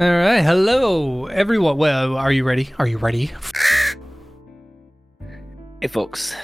All right, hello everyone. Well, are you ready? Are you ready? Hey folks.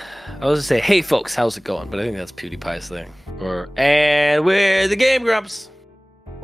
I was gonna say, hey folks, how's it going? But I think that's PewDiePie's thing. Or and we're the Game Grumps.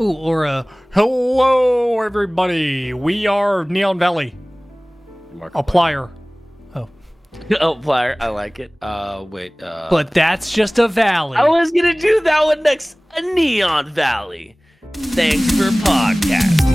Ooh, or uh, hello everybody. We are Neon Valley. Markiplier. Oh, oh, Plier, I like it. Uh, wait. Uh, but that's just a valley. I was gonna do that one next. A Neon Valley. Thanks for podcasting.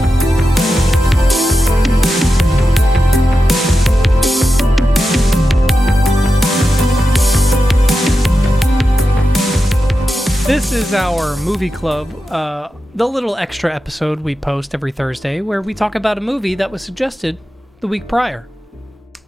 This is our movie club, uh, the little extra episode we post every Thursday where we talk about a movie that was suggested the week prior.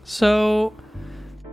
So,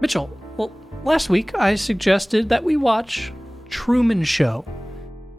Mitchell, well, last week I suggested that we watch Truman Show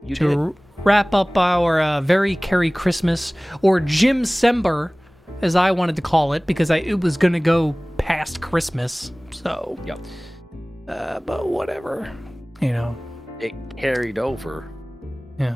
You to r- wrap up our uh, very Carrie Christmas, or Jim Sember, as I wanted to call it, because I, it was going to go past Christmas. So, Yep. uh, but whatever. You know, It carried over. yeah.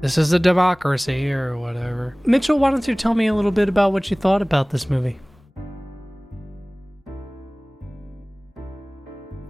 This is a democracy or whatever. Mitchell, why don't you tell me a little bit about what you thought about this movie?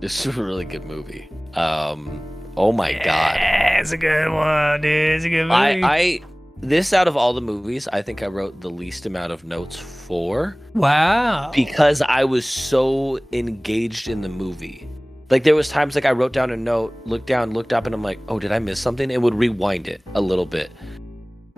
This is a really good movie. Um. Oh my god. It's a good one, dude. It's a good movie. I, I this out of all the movies, I think I wrote the least amount of notes for wow. because I was so engaged in the movie. Like there was times like I wrote down a note, looked down, looked up, and I'm like, oh, did I miss something? And would rewind it a little bit.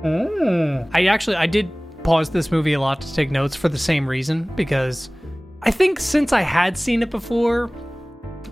Hmm. I actually I did pause this movie a lot to take notes for the same reason because I think since I had seen it before,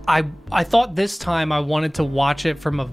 I I thought this time I wanted to watch it from a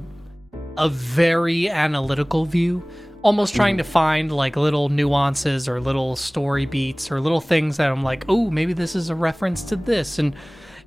a very analytical view, almost trying mm-hmm. to find like little nuances or little story beats or little things that I'm like, "Oh, maybe this is a reference to this." And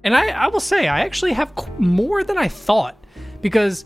and I I will say I actually have more than I thought because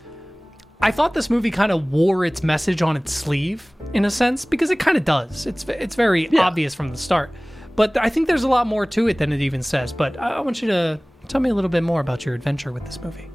I thought this movie kind of wore its message on its sleeve in a sense because it kind of does. It's it's very obvious from the start, but I think there's a lot more to it than it even says. But I, I want you to tell me a little bit more about your adventure with this movie.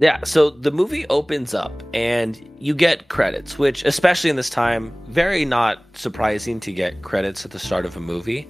Yeah, so the movie opens up and you get credits, which especially in this time, very not surprising to get credits at the start of a movie.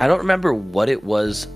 I don't remember what it was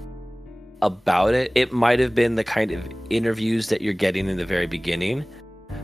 about it. It might have been the kind of interviews that you're getting in the very beginning.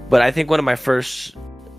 But I think one of my first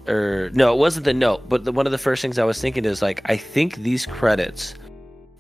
or no, it wasn't the note, but the, one of the first things I was thinking is like I think these credits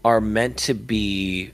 are meant to be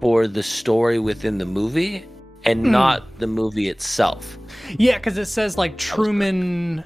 for the story within the movie and not the movie itself. Yeah, because it says like Truman.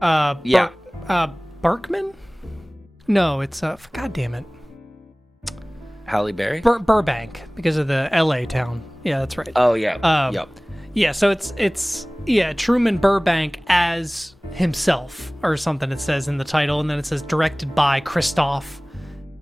Uh, Yeah. uh, Berkman. No, it's uh. God damn it, Halle Berry? Bur- Burbank because of the L.A. town. Yeah, that's right. Oh yeah. Um, yep. Yeah, so it's it's yeah Truman Burbank as himself or something. It says in the title, and then it says directed by Christof,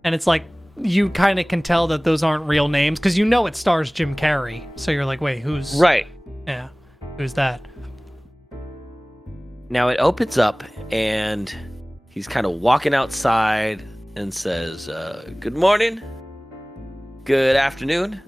and it's like you kind of can tell that those aren't real names because you know it stars Jim Carrey. So you're like, wait, who's Right. Yeah, who's that? Now it opens up and he's kind of walking outside and says, uh, "Good morning, good afternoon,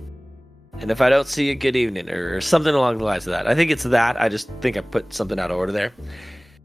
and if I don't see you, good evening," or something along the lines of that. I think it's that. I just think I put something out of order there.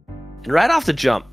And right off the jump,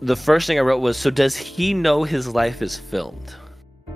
the first thing I wrote was, "So does he know his life is filmed?"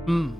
Hmm.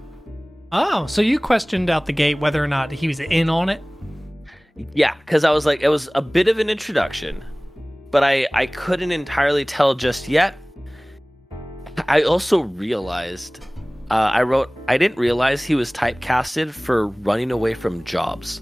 Oh, so you questioned out the gate whether or not he was in on it? Yeah, because I was like, it was a bit of an introduction, but I I couldn't entirely tell just yet. I also realized, uh, I wrote, I didn't realize he was typecasted for running away from jobs,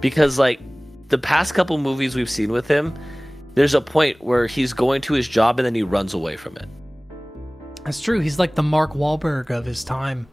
because like the past couple movies we've seen with him, there's a point where he's going to his job and then he runs away from it. That's true. He's like the Mark Wahlberg of his time.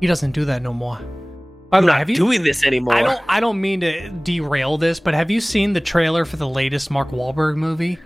He doesn't do that no more. By the I'm way, not have you? doing this anymore. I don't. I don't mean to derail this, but have you seen the trailer for the latest Mark Wahlberg movie?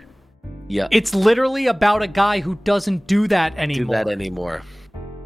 yeah, It's literally about a guy who doesn't do that anymore. do that anymore.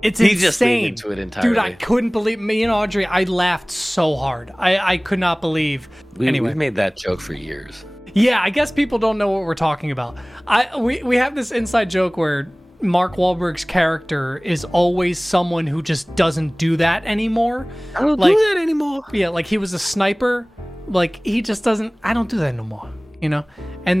It's He insane. just into it entirely. Dude, I couldn't believe me and Audrey. I laughed so hard. I, I could not believe. We, anyway, we've made that joke for years. yeah, I guess people don't know what we're talking about. I we we have this inside joke where Mark Wahlberg's character is always someone who just doesn't do that anymore. I don't Like- do that anymore. Yeah, like he was a sniper. Like he just doesn't. I don't do that no more. You know. And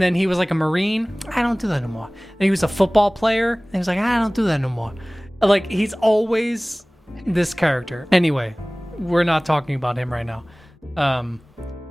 then he was like a Marine. I don't do that no more. And he was a football player. And he was like, ah, I don't do that no more. Like he's always this character. Anyway, we're not talking about him right now. Um,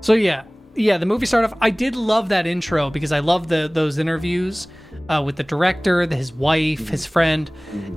so yeah, yeah. The movie started off. I did love that intro because I love the those interviews uh, with the director, the, his wife, his friend.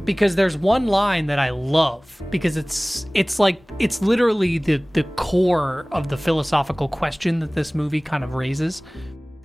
Because there's one line that I love because it's it's like it's literally the the core of the philosophical question that this movie kind of raises.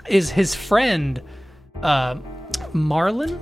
Is his friend uh, Marlon?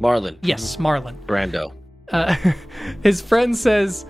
Marlon. Yes, Marlon. Brando. Uh, his friend says,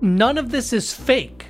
None of this is fake.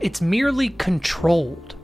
It's merely controlled.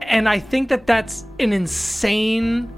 And I think that that's an insane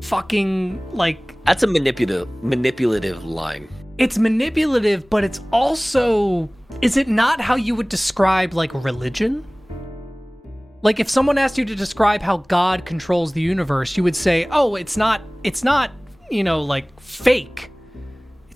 fucking, like, That's a manipulative manipulative line. it's manipulative, but it's also, is it not how you would describe, like, religion? Like, if someone asked you to describe how God controls the universe, you would say, oh, it's not, it's not, you know, like, fake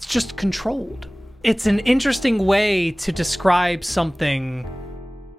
it's just controlled. It's an interesting way to describe something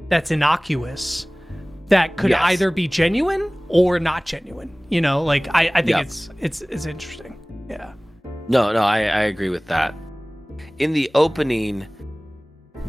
that's innocuous that could Yes. either be genuine or not genuine. You know, like I, I think Yeah. it's it's it's interesting. Yeah. No, no, I, I agree with that. In the opening,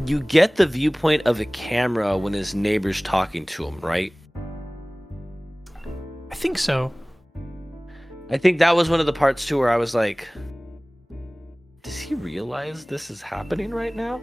you get the viewpoint of a camera when his neighbor's talking to him, right? I think so. I think that was one of the parts too where I was like, does he realize this is happening right now?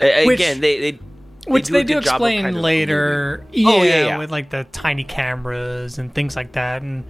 Which- Again, they, they Which do they do good job of explain kind of later. Yeah, Oh, yeah, yeah. with like the tiny cameras and things like that. And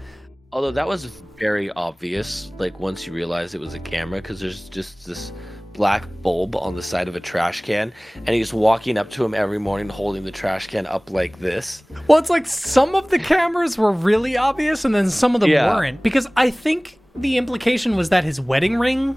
Although that was very obvious, like once you realize it was a camera, because there's just this black bulb on the side of a trash can, and he's walking up to him every morning holding the trash can up like this. Well, it's like some of the cameras were really obvious and then some of them Yeah. weren't. Because I think the implication was that his wedding ring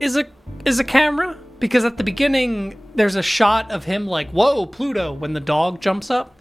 is a is a camera. Because at the beginning there's a shot of him like, whoa, Pluto, when the dog jumps up.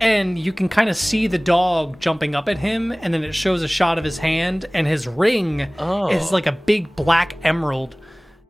And you can kind of see the dog jumping up at him, and then it shows a shot of his hand, and his ring Oh. is like a big black emerald.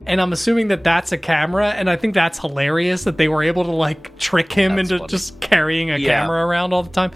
And I'm assuming that that's a camera, and I think that's hilarious that they were able to like trick him That's into funny. just carrying a Yeah. camera around all the time.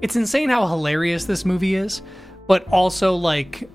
It's insane how hilarious this movie is, but also like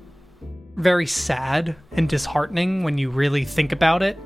very sad and disheartening when you really think about it.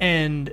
And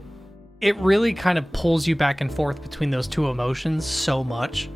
it really kind of pulls you back and forth between those two emotions so much.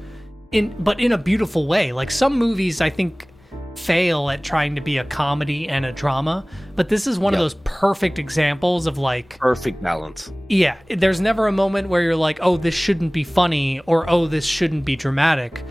In but in a beautiful way. Like some movies I think fail at trying to be a comedy and a drama, but this is one of those perfect examples of like Perfect balance. yeah, there's never a moment where you're like, "Oh, this shouldn't be funny," or "Oh, this shouldn't be dramatic."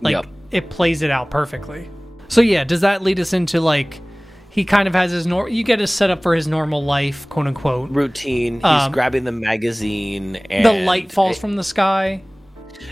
Like Yep. it plays it out perfectly. So yeah, does that lead us into like he kind of has his nor you get a setup for his normal life, quote unquote. Routine. He's Um, grabbing the magazine, and the light falls from the sky.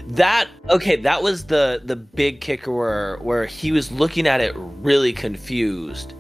That okay, that was the the big kicker where where he was looking at it really confused.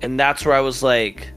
And that's where I was like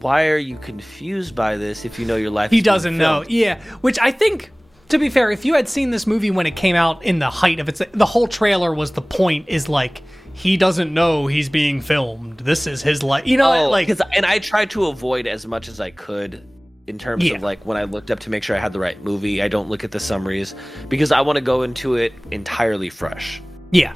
why are you confused by this if you know your life He doesn't know. Yeah, which I think to be fair, if you had seen this movie when it came out in the height of its the whole trailer was the point is like he doesn't know he's being filmed. This is his life. You know, Oh, like and I tried to avoid as much as I could in terms Yeah. of like when I looked up to make sure I had the right movie, I don't look at the summaries because I want to go into it entirely fresh. yeah.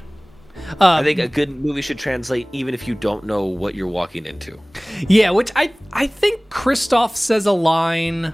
I think um, a good movie should translate even if you don't know what you're walking into. Yeah, which I I think Christof says a line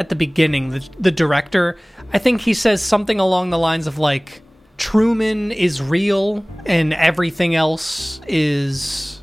at the beginning, the the director. I think he says something along the lines of like Truman is real and everything else is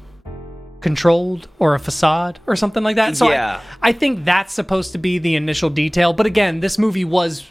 controlled or a facade or something like that. So I- Yeah. I, think that's supposed to be the initial detail. But again, this movie was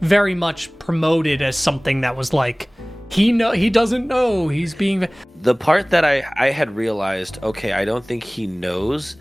very much promoted as something that was like he know he doesn't know he's being the part that I I had realized, okay, I don't think he knows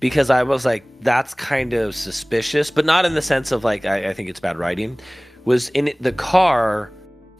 because I was like, that's kind of suspicious, but not in the sense of like I, I think it's bad writing. Was in the car,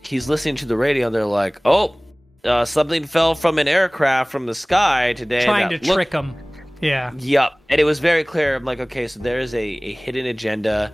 he's listening to the radio, and they're like, oh, uh, something fell from an aircraft from the sky today. trying to looked trick him. Yeah. Yep. And it was very clear. I'm like, okay, so there is a, a hidden agenda.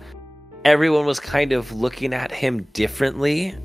Everyone was kind of looking at him differently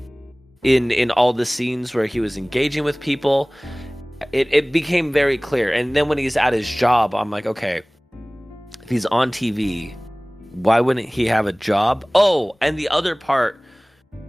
in in all the scenes where he was engaging with people. It it became very clear. And then when he's at his job, I'm like, okay, if he's on TV, why wouldn't he have a job? Oh, and the other part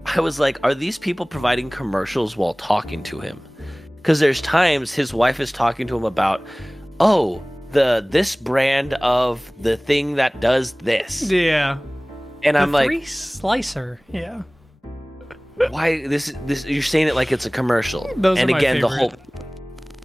I was like, are these people providing commercials while talking to him? Because there's times his wife is talking to him about, oh, the this brand of the thing that does this, Yeah. and I'm like, slicer. Yeah. why this this you're saying it like it's a commercial Those and again the whole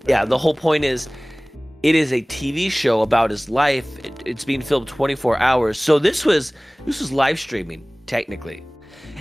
yeah the whole point is it is a tv show about his life it, it's being filmed 24 hours so this was this was live streaming technically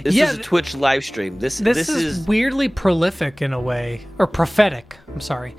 this Yeah, is a twitch live stream this This, this, is, is, weirdly prolific in a way, or prophetic. I'm sorry.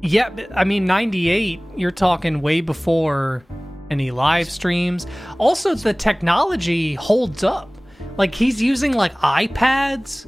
Yeah, I mean, 98, you're talking way before any live streams. Also, the technology holds up. Like, he's using, like, iPads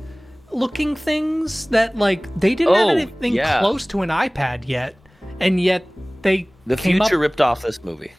looking things that, like, they didn't have Oh, anything yeah. close to an iPad yet. And yet, they the future up ripped off this movie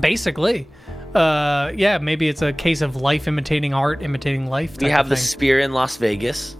basically. Uh, yeah, maybe it's a case of life imitating art, imitating life. we have the Sphere in las vegas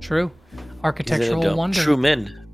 True. He's in a Architectural wonder. true men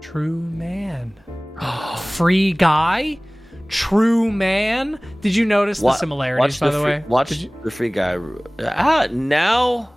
True man. Free guy. True man. Did you notice Wa- the similarities, by the, free, way? watch you- the free guy ah now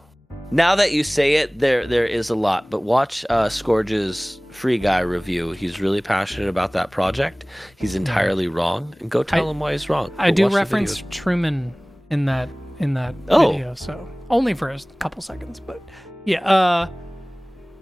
now that you say it there there is a lot but watch uh Skorge's free guy review he's really passionate about that project he's entirely wrong and go tell I- him why he's wrong I Go do reference. Truman in that in that Oh. video, so only for a couple seconds, but yeah. Uh,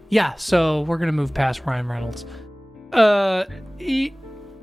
yeah. So we're gonna move past Ryan Reynolds. Uh, he,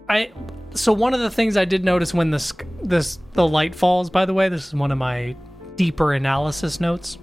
I. So one of the things I did notice when this this the light falls. By the way, this is one of my deeper analysis notes.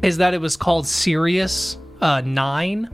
Is that it was called Sirius uh, Nine,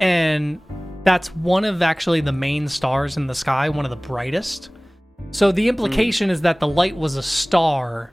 and that's one of actually the main stars in the sky, one of the brightest. So the implication is that the light was a star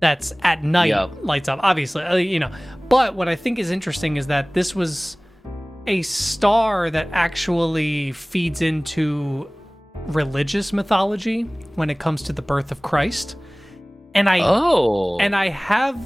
that's at night Yep. lights up. Obviously, uh, you know. But what I think is interesting is that this was a star that actually feeds into religious mythology when it comes to the birth of Christ. And I oh and I have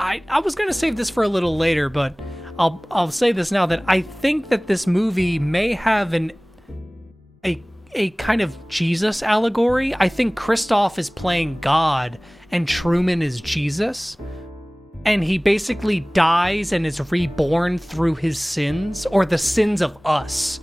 I I was going to save this for a little later, but I'll I'll say this now that I think that this movie may have an a a kind of Jesus allegory. I think Christof is playing God and Truman is Jesus. And he basically dies and is reborn through his sins or the sins of us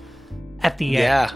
at the end yeah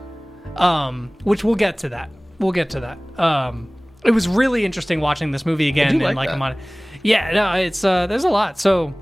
um which we'll get to that we'll get to that um it was really interesting watching this movie again and like like that. on yeah no it's uh there's a lot. So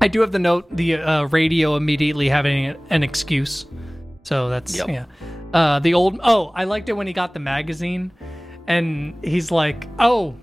i do have the note the uh, radio immediately having an excuse. So that's Yep. yeah. Uh the old oh i liked it when he got the magazine and he's like oh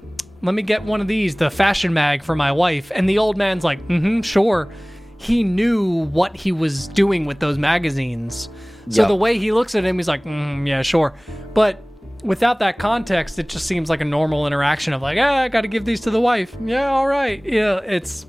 let me get one of these the fashion mag for my wife. And the old man's like mm-hmm sure. He knew what he was doing with those magazines. So Yep. the way he looks at him he's like mm, yeah sure. But without that context it just seems like a normal interaction of like ah, i gotta give these to the wife. Yeah all right. Yeah it's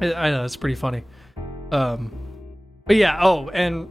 i I know it's pretty funny. Um but yeah oh and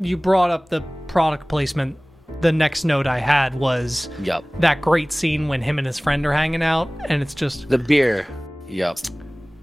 you brought up the product placement. The next note i had was yep that great scene when him and his friend are hanging out and it's just the beer. Yep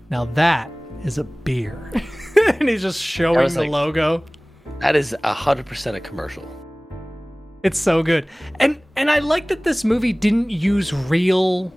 now that is a beer. And he's just showing the like- logo. That is a hundred percent a commercial it's so good and and i like that this movie didn't use real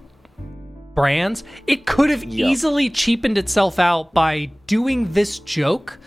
brands it could have Yep. easily cheapened itself out by doing this joke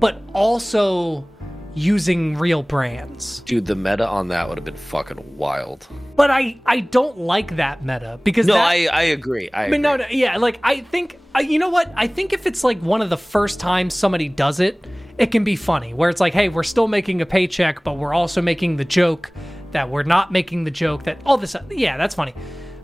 but also using real brands dude the meta on that would have been fucking wild but i i don't like that meta because no that, i i agree i I agree. no, no, yeah, like I think, I, you know what? I think if it's like one of the first times somebody does it, it can be funny. Where it's like, hey, we're still making a paycheck, but we're also making the joke that we're not making the joke that all this. Yeah, that's funny.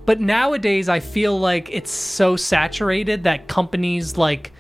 But nowadays, I feel like it's so saturated that companies like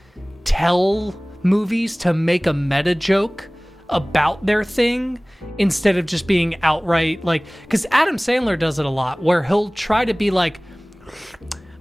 tell movies to make a meta joke about their thing instead of just being outright like because Adam Sandler does it a lot where he'll try to be like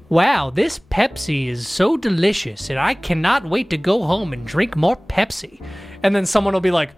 Wow, this Pepsi is so delicious, and I cannot wait to go home and drink more Pepsi. And then someone will be like,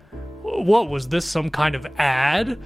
What was this, some kind of ad?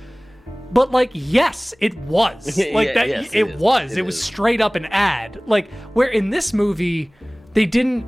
But, like, yes, it was. Like, Yeah, that, yes, it, it was. It, It was straight up an ad. Like, where in this movie, they didn't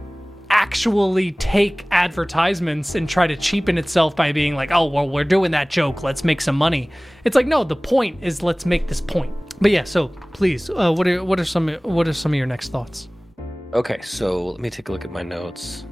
actually take advertisements and try to cheapen itself by being like, oh, well, we're doing that joke. Let's make some money. It's like, no, the point is let's make this point. But yeah, so please, uh, what are what are some what are some of your next thoughts? Okay, so let me take a look at my notes.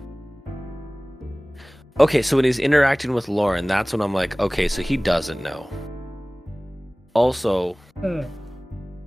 Okay, so when he's interacting with Lauren, that's when I'm like, okay, so he doesn't know. Also,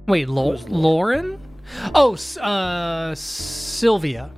Wait, Lo- Who's Lauren? Oh, uh, Sylvia.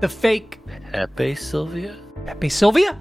The fake Pepe Sylvia? Pepe Sylvia?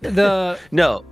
The No,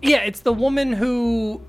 yeah, it's the woman who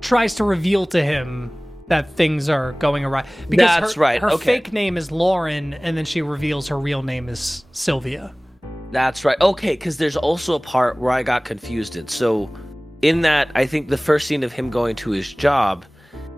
tries to reveal to him that things are going awry. Because That's her, right, Her okay. fake name is Lauren, and then she reveals her real name is Sylvia. That's right. Okay, because there's also a part where I got confused in. So, in that, I think the first scene of him going to his job,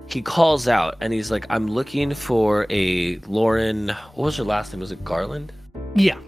he calls out and he's like, "I'm looking for a Lauren. What was her last name? Was it Garland?" Yeah.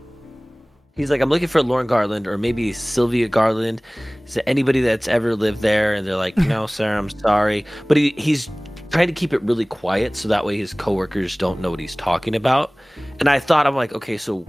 He's like, "I'm looking for Lauren Garland or maybe Sylvia Garland. Is there anybody that's ever lived there?" And they're like, "No, sir, I'm sorry." But he, he's trying to keep it really quiet so that way his coworkers don't know what he's talking about. And I thought, I'm like, okay, so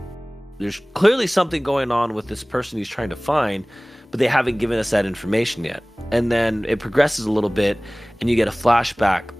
there's clearly something going on with this person he's trying to find, but they haven't given us that information yet. And then it progresses a little bit, and you get a flashback.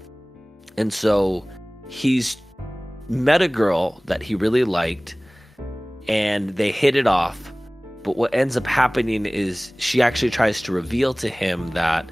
And so he's met a girl that he really liked, and they hit it off. But what ends up happening is she actually tries to reveal to him that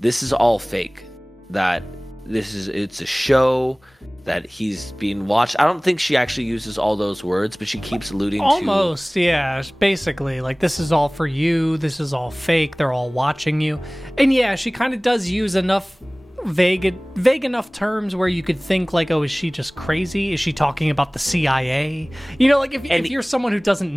this is all fake, that this is it's a show that he's being watched. I don't think she actually uses all those words, but she keeps alluding to Almost, yeah. Basically, like this is all for you. This is all fake. They're all watching you, and yeah, she kind of does use enough vague, vague enough terms where you could think like, oh, is she just crazy? Is she talking about the CIA? You know, like if, And- if you're someone who doesn't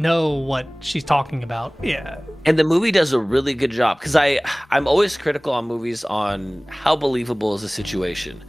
know what she's talking about, yeah, and the movie does a really good job because I I'm always critical on movies on how believable is a situation.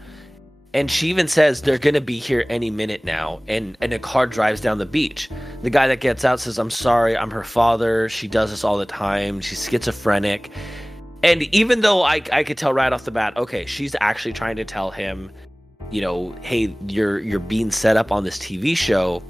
And she even says they're gonna be here any minute now, and and a car drives down the beach. The guy that gets out says, "I'm sorry, I'm her father. She does this all the time. She's schizophrenic." And even though I I could tell right off the bat, okay, she's actually trying to tell him, you know, hey, you're you're being set up on this TV show.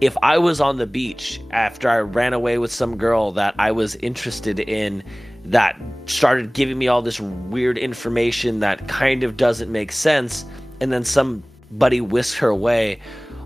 If I was on the beach after I ran away with some girl that I was interested in, that started giving me all this weird information that kind of doesn't make sense, and then somebody whisked her away.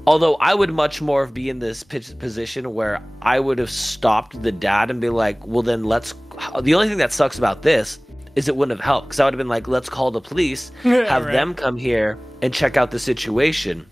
Although I would much more be in this position where I would have stopped the dad and be like, well, then let's. The only thing that sucks about this is it wouldn't have helped because I would have been like, let's call the police, have Right. them come here and check out the situation.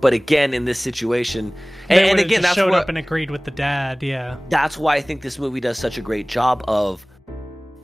But again, in this situation, and, and again, that's showed what, up and agreed with the dad. Yeah, that's why I think this movie does such a great job of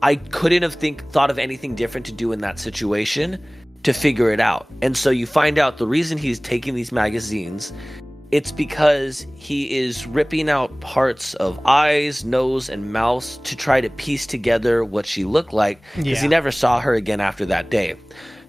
I couldn't have think thought of anything different to do in that situation to figure it out. And so you find out the reason he's taking these magazines it's because he is ripping out parts of eyes, nose, and mouth to try to piece together what she looked like because Yeah. he never saw her again after that day.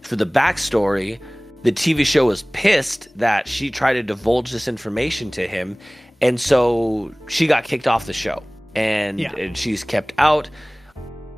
For the backstory, the TV show was pissed that she tried to divulge this information to him, and so she got kicked off the show, and, Yeah. and she's kept out.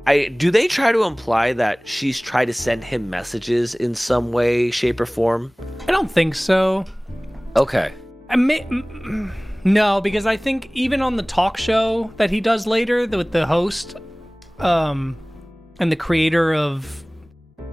I do they try to imply that she's tried to send him messages in some way, shape, or form? I don't think so. Okay. May, no, because I think even on the talk show that he does later the- with the host, um, and the creator of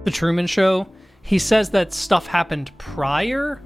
the Truman Show, he says that stuff happened prior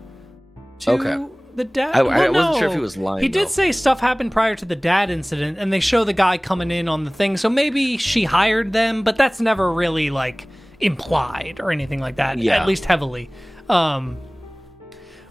to Okay. the dad. I- I wasn't sure if he was lying, He did say stuff happened prior to the dad incident, and they show the guy coming in on the thing. So maybe she hired them, but that's never really like implied or anything like that. Yeah. At least heavily. Um,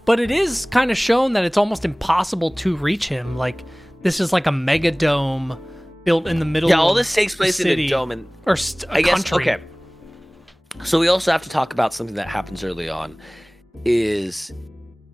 but it is kind of shown that it's almost impossible to reach him. Like this is like a mega dome built in the middle. Of Yeah, all this takes place in city, a dome, and or st- a I guess country. okay. So we also have to talk about something that happens early on. Is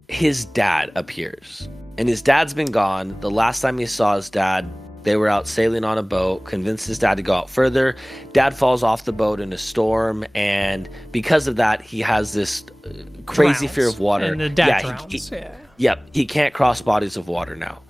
his dad appears, and his dad's been gone. The last time he saw his dad, they were out sailing on a boat. Convinced his dad to go out further. Dad falls off the boat in a storm, and because of that, he has this uh, crazy Drowns. fear of water. And the dad yeah, he- he- yeah. Yep, he can't cross bodies of water now.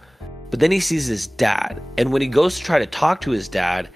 But then he sees his dad, and when he goes to try to talk to his dad,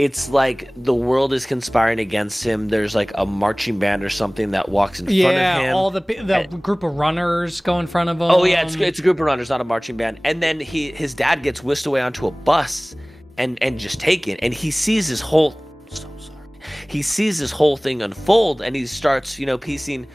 it's like the world is conspiring against him. There's like a marching band or something that walks in front of Yeah, him. all the the group of runners go in front of him. oh yeah, it's it's a group of runners, not a marching band. And then he his dad gets whisked away onto a bus and and just taken, and he sees his whole so sorry. He sees this whole thing unfold, and he starts you know piecing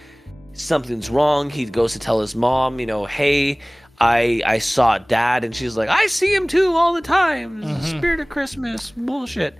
something's wrong. He goes to tell his mom, you know, hey, I I saw dad, and she's like, I see him too all the time. Mm-hmm. Spirit of Christmas bullshit.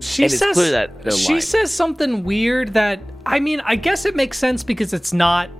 She and says that she lying. says something weird that I mean, I guess it makes sense because it's not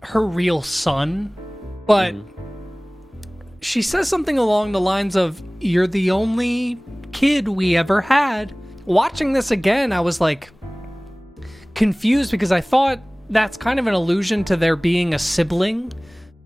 her real son, but mm-hmm. she says something along the lines of, "You're the only kid we ever had." Watching this again, I was like confused because I thought that's kind of an allusion to there being a sibling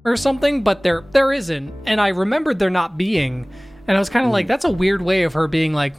or something, but there there isn't. And I remembered there not being, and I was kind of mm. like, that's a weird way of her being like,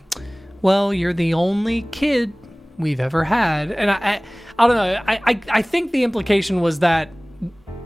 "Well, you're the only kid we've ever had," and I I, I don't know. I, I I think the implication was that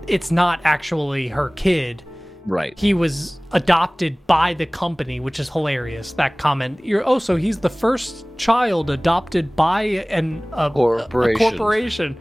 it's not actually her kid. Right. He was adopted by the company, which is hilarious. That comment. You're oh, so he's the first child adopted by an a corporation. A corporation,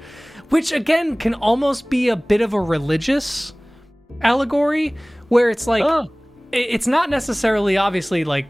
which again can almost be a bit of a religious allegory, where it's like oh. it's not necessarily obviously like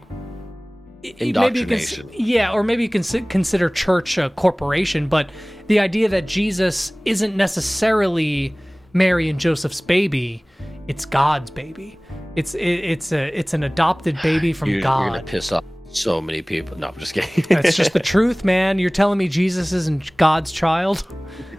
maybe you can, yeah, or maybe you can consider church a corporation, but the idea that Jesus isn't necessarily Mary and Joseph's baby, it's God's baby. It's it, it's a it's an adopted baby from you're, God. You're gonna piss off so many people. No, I'm just kidding. That's just the truth, man. You're telling me Jesus isn't God's child?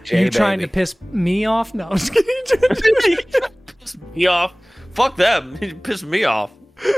J, Are you trying to piss me off? No, I'm just kidding. piss me off. Fuck them. Pissed me off.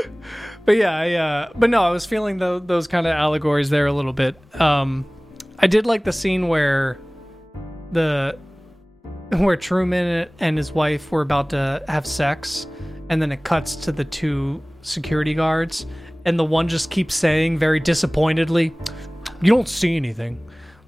But yeah, I, uh, but no, I was feeling the, those kind of allegories there a little bit. Um, I did like the scene where the where Truman and his wife were about to have sex, and then it cuts to the two security guards, and the one just keeps saying very disappointedly, "You don't see anything."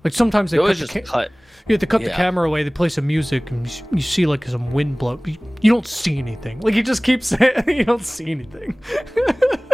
Like sometimes they, cut, the ca- cut. Yeah, to cut yeah. the camera away. They play some music, and you see like some wind blow. You don't see anything. Like he just keeps saying, "You don't see anything."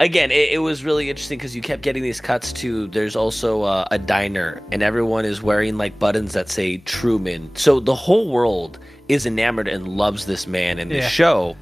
again, it, it, was really interesting because you kept getting these cuts to. There's also uh, a diner, and everyone is wearing like buttons that say Truman. So the whole world is enamored and loves this man in this yeah. show.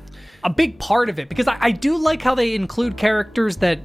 A big part of it because I, I do like how they include characters that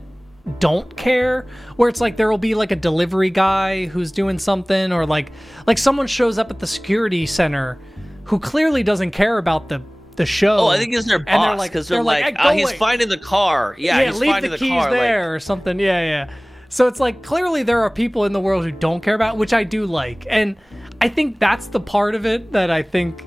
don't care where it's like there will be like a delivery guy who's doing something or like like someone shows up at the security center who clearly doesn't care about the the show. Oh, I think it's their boss because they're, like, they're like, like oh, he's finding the car. Yeah, yeah he's leave finding the, the keys car, there like... or something. Yeah, yeah. So it's like clearly there are people in the world who don't care about, which I do like, and I think that's the part of it that I think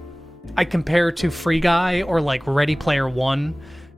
I compare to Free Guy or like Ready Player One,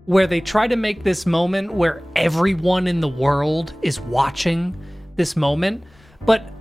where they try to make this moment where everyone in the world is watching this moment, but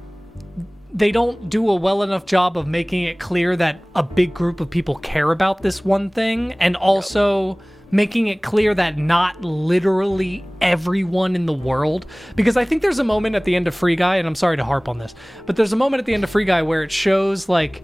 they don't do a well enough job of making it clear that a big group of people care about this one thing and also making it clear that not literally everyone in the world because I think there's a moment at the end of Free Guy and I'm sorry to harp on this but there's a moment at the end of Free Guy where it shows like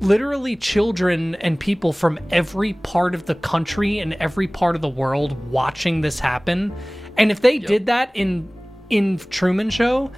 literally children and people from every part of the country and every part of the world watching this happen and if they yep. did that in in Truman show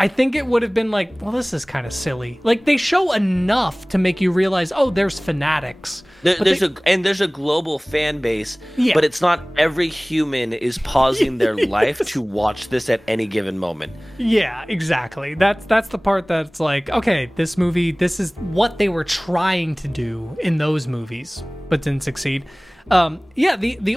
I think it would have been like, well, this is kind of silly. Like they show enough to make you realize, oh, there's fanatics. There, there's they, a and there's a global fan base, yeah. but it's not every human is pausing their life to watch this at any given moment. Yeah, exactly. That's that's the part that's like, okay, this movie, this is what they were trying to do in those movies, but didn't succeed. Um, yeah, the the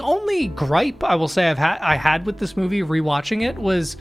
only gripe I will say I've had I had with this movie rewatching it was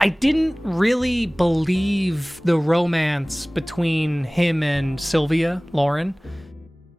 I didn't really believe the romance between him and Sylvia Lauren.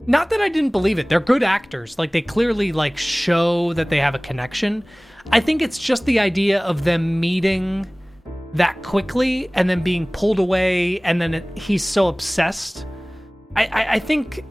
Not that I didn't believe it. They're good actors. Like they clearly like show that they have a connection. I think it's just the idea of them meeting that quickly and then being pulled away and then it, he's so obsessed. I, I, I think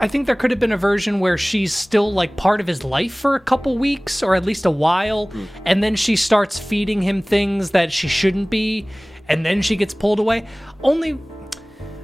I think there could have been a version where she's still like part of his life for a couple weeks or at least a while, mm. and then she starts feeding him things that she shouldn't be, and then she gets pulled away. Only.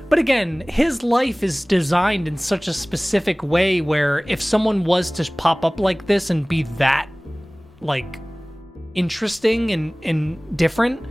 But again, his life is designed in such a specific way where if someone was to pop up like this and be that, like, interesting and, and different,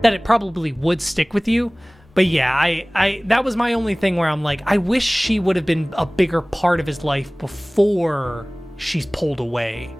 that it probably would stick with you but yeah, I, I that was my only thing where I'm like, I wish she would have been a bigger part of his life before she's pulled away.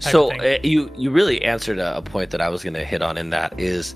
So uh, you you really answered a, a point that I was going to hit on in that is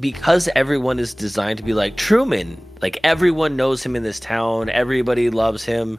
because everyone is designed to be like Truman, like everyone knows him in this town, everybody loves him.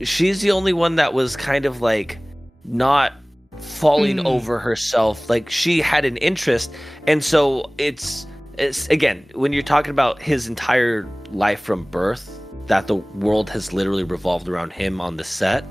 She's the only one that was kind of like not falling Mm. over herself. Like she had an interest, and so it's it's again when you're talking about his entire life from birth, that the world has literally revolved around him on the set.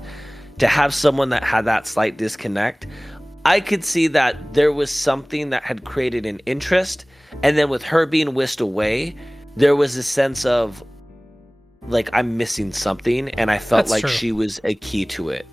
To have someone that had that slight disconnect, I could see that there was something that had created an interest, and then with her being whisked away, there was a sense of like I'm missing something, and I felt That's like true. she was a key to it.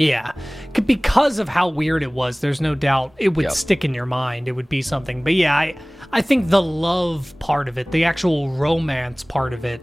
Yeah. C- Because of how weird it was, there's no doubt it would Yep. stick in your mind. It would be something. But yeah, I I think the love part of it, the actual romance part of it,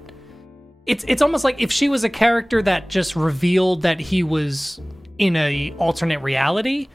it's it's almost like if she was a character that just revealed that he was in a alternate reality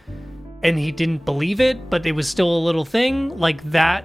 and he didn't believe it, but it was still a little thing, like that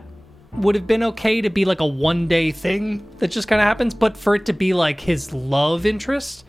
would have been okay to be like a one day thing that just kind of happens, but for it to be like his love interest,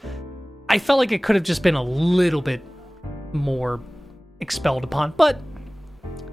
I felt like it could have just been a little bit more expelled upon. But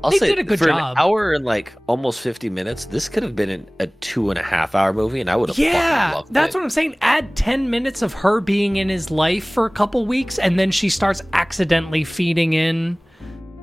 I'll They say did a good for job. an hour and like almost fifty minutes. This could have been an, a two and a half hour movie, and I would have yeah, that's it. what I'm saying. Add 10 minutes of her being in his life for a couple weeks, and then she starts accidentally feeding in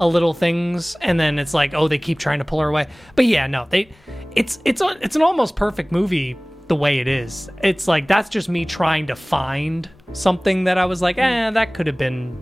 a little things, and then it's like, oh, they keep trying to pull her away. But yeah, no, they, it's it's a, it's an almost perfect movie the way it is. It's like that's just me trying to find something that I was like, eh, that could have been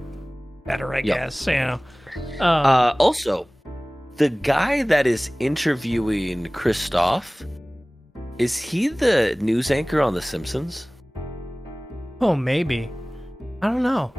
better, I Yep. guess. You know, Uh, also, the guy that is interviewing Christof, is he the news anchor on The Simpsons? oh, maybe, I don't know.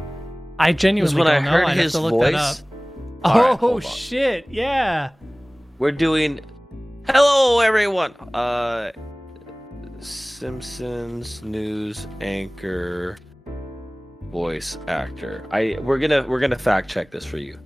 I genuinely when don't know. heard have his to look that up. voice, oh on. shit! Yeah. we're doing. Hello, everyone. Uh, Simpsons news anchor, voice actor. I we're gonna we're gonna fact check this for you.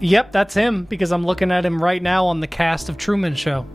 Yep, that's him because I'm looking at him right now on the cast of Truman Show.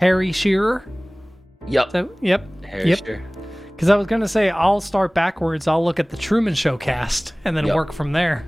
Harry Shearer. Yep. So, yep. Harry yep. Shearer. Because I was gonna say I'll start backwards. I'll look at the Truman Show cast and then Yep. work from there.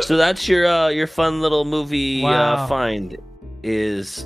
So that's your uh, your fun little movie Wow. uh, find is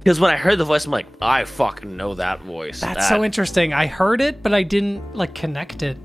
because when I heard the voice, I'm like, I fucking know that voice. That's That- so interesting. I heard it, but I didn't like connect it.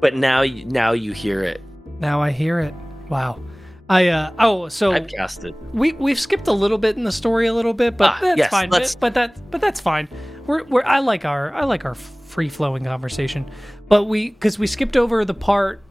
But now, you- now you hear it. Now I hear it. Wow. I uh oh so I've cast it. we we've skipped a little bit in the story a little bit, but Ah, that's yes, fine. But, but that but that's fine. We're we're I like our I like our free flowing conversation. But we because we skipped over the part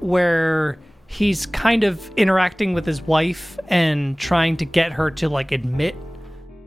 where he's kind of interacting with his wife and trying to get her to like admit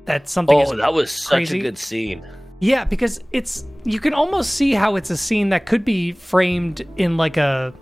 that something is Oh, that was such crazy. a good scene. yeah, because it's you can almost see how it's a scene that could be framed in like a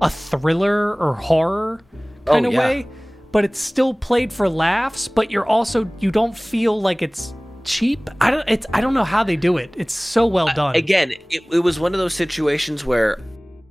a thriller or horror kind Oh, of yeah. way, but it's still played for laughs, but you're also you don't feel like it's cheap. I don't it's I don't know how they do it. It's so well done. Again, it, it was one of those situations where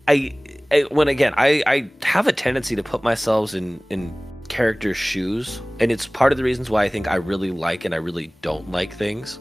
I, I when again I I have a tendency to put myself in in characters' shoes, and it's part of the reasons why I think I really like and I really don't like things.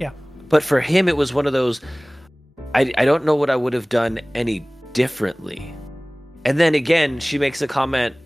Yeah. But for him, it was one of those. I I don't know what I would have done any differently. And then again, she makes a comment,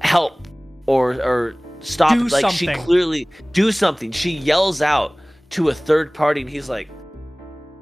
"Help," or or stop. Do like she clearly do something. She yells out to a third party, and he's like,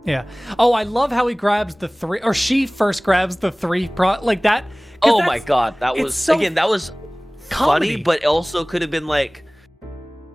Yeah. Oh, I love how he grabs the three or she first grabs the three pro like that. "Oh my god, that was so again that was comedy. funny, but also could have been like."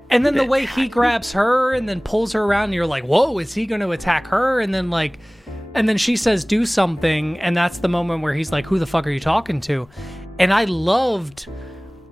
And then the way he grabs her and then pulls her around, and you're like, whoa, is he going to attack her? And then, like, and then she says, do something. And that's the moment where he's like, who the fuck are you talking to? And I loved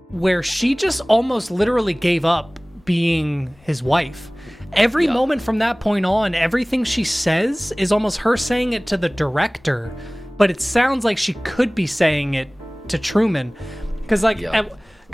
where she just almost literally gave up being his wife. Every Yeah. moment from that point on, everything she says is almost her saying it to the director, but it sounds like she could be saying it to Truman. Because, like, Yeah.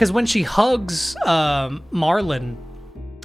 Because when she hugs um, Marlon,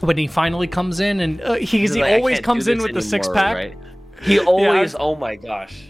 when he finally comes in, and uh, he, He's he like, always comes in with the six pack. right? He always, oh my gosh.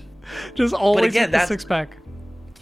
just always again, with the that's- six pack.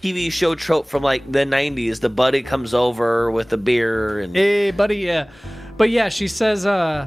TV show trope from like the 90s. The buddy comes over with a beer and Hey, buddy, yeah. But yeah, she says, uh,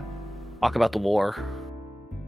talk about the war.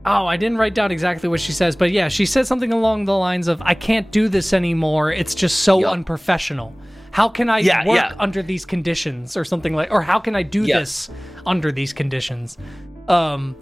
oh, I didn't write down exactly what she says, but yeah, she says something along the lines of, I can't do this anymore. It's just so Yup. unprofessional. How can I Yeah, work yeah. under these conditions or something like or how can I do Yeah. this under these conditions? Um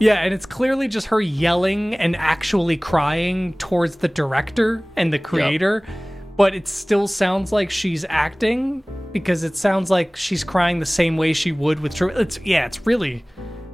yeah, and it's clearly just her yelling and actually crying towards the director and the creator, but it still sounds like she's acting because it sounds like she's crying the same way she would with True. It's yeah, it's really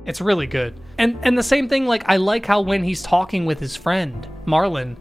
it's really good. And and the same thing like I like how when he's talking with his friend Marlon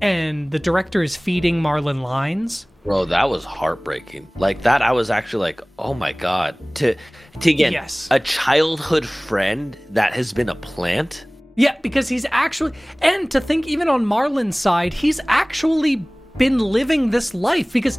and the director is feeding Marlon lines. Bro, that was heartbreaking. Like that, I was actually like, "Oh my god!" To to again, Yes. a childhood friend that has been a plant. Yeah, because he's actually, and to think even on Marlon's side, he's actually been living this life. Because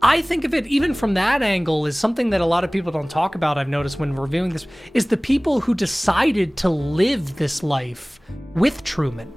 I think of it even from that angle is something that a lot of people don't talk about. I've noticed when reviewing this is the people who decided to live this life with Truman.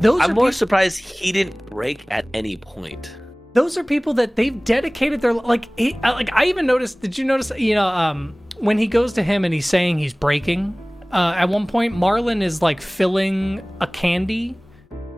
Those I'm are more peop- surprised he didn't break at any point. Those are people that they've dedicated their like. He, uh, like I even noticed. Did you notice? You know, um, when he goes to him and he's saying he's breaking. Uh, at one point, Marlon is like filling a candy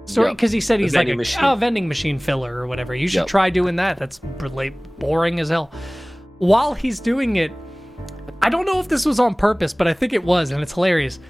story Yep. because he said he's like a machine. oh, vending machine filler or whatever. You should Yep. try doing that. That's really boring as hell. While he's doing it, I don't know if this was on purpose, but I think it was, and it's hilarious.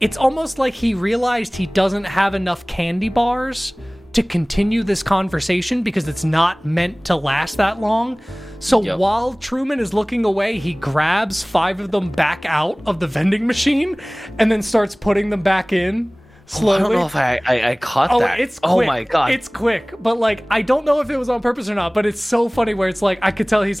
It's almost like he realized he doesn't have enough candy bars to continue this conversation because it's not meant to last that long. So Yep. while Truman is looking away, he grabs five of them back out of the vending machine and then starts putting them back in slowly. I don't know if I I, I caught Oh, that. it's oh my god! It's quick, but like I don't know if it was on purpose or not. But it's so funny where it's like I could tell he's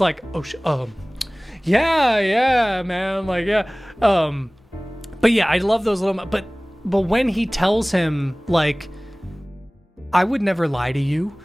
like, oh, sh- um, yeah, yeah, man, like yeah, um, but yeah, I love those little. But but when he tells him like, I would never lie to you.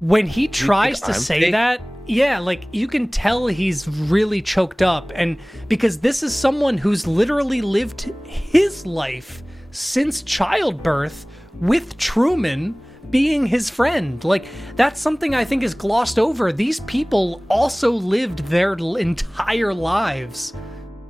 When he tries to I'm say fake? that, yeah, like you can tell he's really choked up, and because this is someone who's literally lived his life since childbirth with Truman being his friend. Like that's something I think is glossed over. These people also lived their entire lives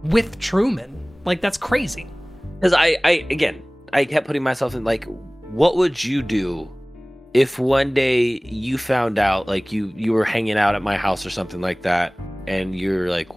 with Truman. Like that's crazy. Because I, I again, I kept putting myself in like, what would you do if one day you found out, like you you were hanging out at my house or something like that, and you're like,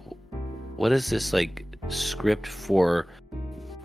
what is this like script for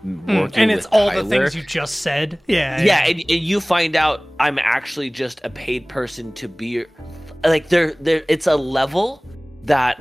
hmm, working? and it's all Tyler? the things you just said. Yeah. yeah, and, and you find out I'm actually just a paid person to be like there there it's a level that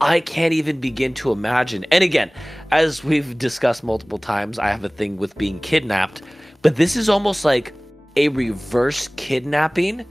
I can't even begin to imagine. And again, as we've discussed multiple times, I have a thing with being kidnapped, but this is almost like a reverse kidnapping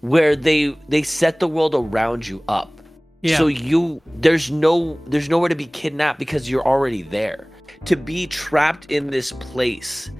where they they set the world around you up. Yeah. So you there's no there's nowhere to be kidnapped because you're already there. To be trapped in this place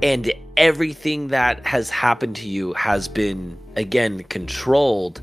and everything that has happened to you has been again controlled.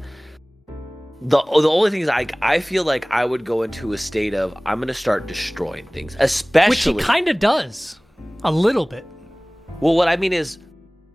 The the only thing is I I feel like I would go into a state of I'm gonna start destroying things, especially Which he kind of does. A little bit. well, what I mean is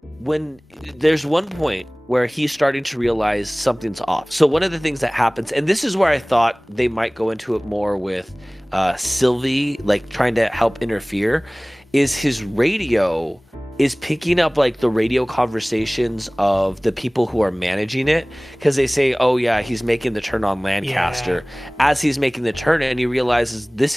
when there's one point where he's starting to realize something's off. So one of the things that happens, and this is where I thought they might go into it more with uh, Sylvie, like trying to help interfere, is his radio is picking up like the radio conversations of the people who are managing it because they say, "Oh yeah, he's making the turn on Lancaster." As he's making the turn, and he realizes this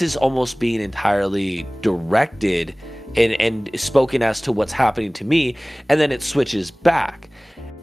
is almost being entirely directed and and spoken as to what's happening to me, and then it switches back.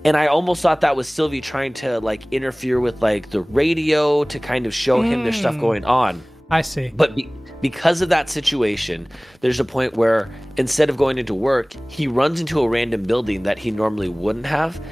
And I almost thought that was Sylvie trying to like interfere with like the radio to kind of show him there's stuff hmm. going on. I see. But be- because of that situation, there's a point where instead of going into work, he runs into a random building that he normally wouldn't have,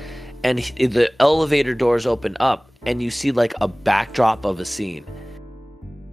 and he- the elevator doors open up, and you see like a backdrop of a scene.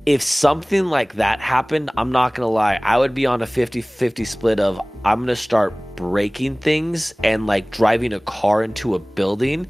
If something like that happened, I'm not gonna lie, I would be on a 50 50 split of I'm gonna start breaking things and like driving a car into a building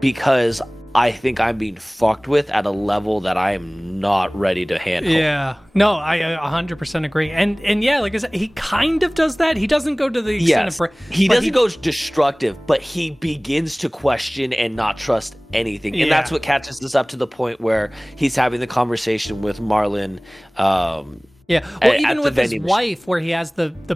because I think I'm being fucked with at a level that I am not ready to handle. Yeah. No, I uh, 100% agree. And and yeah, like I said, he kind of does that. He doesn't go to the extent Yes, of bra- he doesn't go destructive, but he begins to question and not trust anything, and that's what catches us up to the point where he's having the conversation with Marlon. Um, Yeah. Well, at- even at with his machine. wife, where he has the the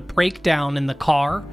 breakdown in the car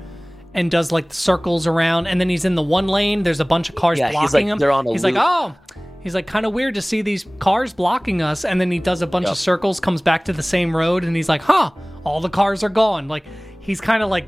and does like the circles around, and then he's in the one lane. There's a bunch of cars Yeah, he's blocking like- him. they're on a he's like, oh, He's like, kind of weird to see these cars blocking us. And then he does a bunch Yep. of circles, comes back to the same road, and he's like, huh, all the cars are gone. Like, he's kind of like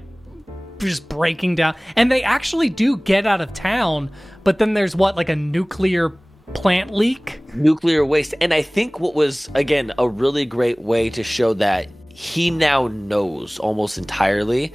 just breaking down. And they actually do get out of town, but then there's what, like a nuclear plant leak? nuclear waste. And I think what was, again, a really great way to show that he now knows almost entirely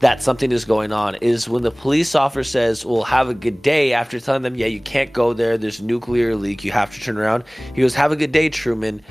that something is going on is when the police officer says, Well, have a good day, after telling them, Yeah, you can't go there, there's a nuclear leak, you have to turn around. He goes, Have a good day, Truman.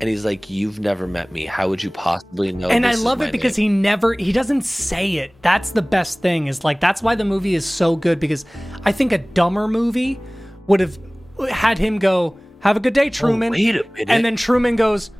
And he's like, You've never met me. How would you possibly know? and I love it because name?" he never he doesn't say it. That's the best thing. Is like that's why the movie is so good because I think a dumber movie would have had him go, "Have a good day, Truman." Oh, wait a minute. And then Truman goes,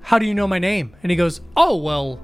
"How do you know my name?" And he goes, "Oh well,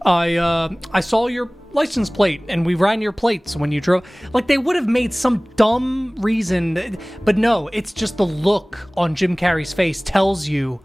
I uh, I saw your license plate and we ran your plates when you drove." Like they would have made some dumb reason, but no, it's just the look on Jim Carrey's face tells you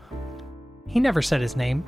he never said his name.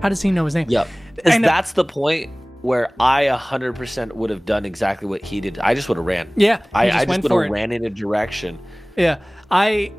How does he know his name? Yep. Because And, uh, that's the point where I 100% would have done exactly what he did. I just would have ran. Yeah, I, just I just would have ran in a direction. Yeah, I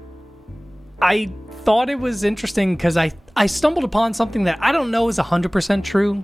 I thought it was interesting because I I stumbled upon something that I don't know is hundred percent true,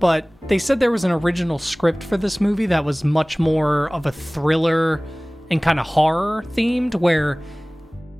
but they said there was an original script for this movie that was much more of a thriller and kind of horror themed, where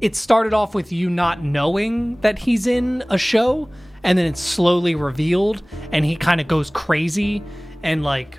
it started off with you not knowing that he's in a show, and then it's slowly revealed, and he kind of goes crazy and like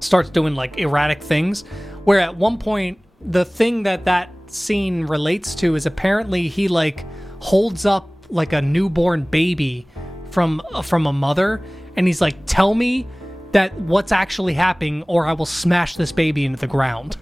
starts doing like erratic things. Where at one point, the thing that that scene relates to is apparently he like holds up like a newborn baby from from a mother, and he's like, "Tell me that what's actually happening, or I will smash this baby into the ground."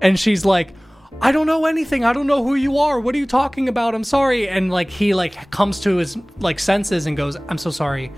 And she's like, I don't know anything. I don't know who you are. What are you talking about? I'm sorry. And like he like comes to his like senses and goes, I'm so sorry.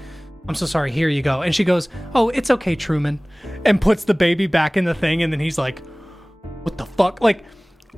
I'm so sorry. Here you go. And she goes, Oh, it's okay, Truman. And puts the baby back in the thing. And then he's like, What the fuck? Like,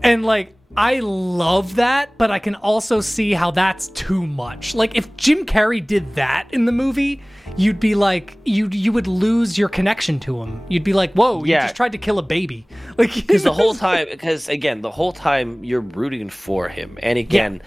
and like, I love that, but I can also see how that's too much. Like, if Jim Carrey did that in the movie, you'd be like, you you would lose your connection to him. You'd be like, whoa, you just tried to kill a baby. Like, because the whole time because again the whole time you're rooting for him and again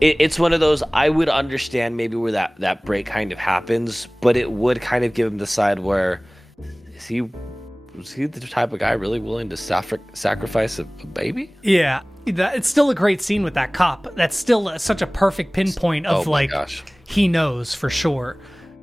it, it's one of those i would understand maybe where that that break kind of happens but it would kind of give him the side where is he was he the type of guy really willing to sacrifice a, a baby Yeah, that, it's still a great scene with that cop. That's still a- such a perfect pinpoint of Oh like gosh. he knows for sure.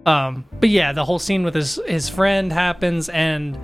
Um, but yeah, the whole scene with his his friend happens, and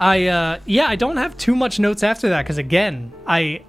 I uh, yeah, I don't have too much notes after that because again, I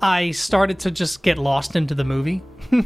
I started to just get lost into the movie.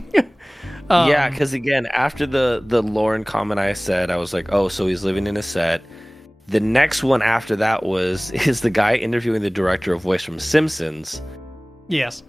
Um, yeah because again after the the lauren comment i said i was like oh so he's living in a set the next one after that was is the guy interviewing the director of voice from simpsons Yes,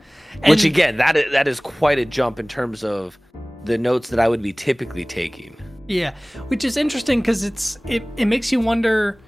Which again, that is, that is quite a jump in terms of the notes that I would be typically taking. Yeah, which is interesting because it's it, it makes you wonder.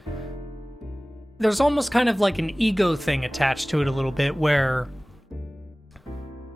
There's almost kind of like an ego thing attached to it a little bit, where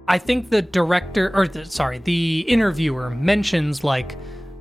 I think the director or the, sorry, the interviewer mentions like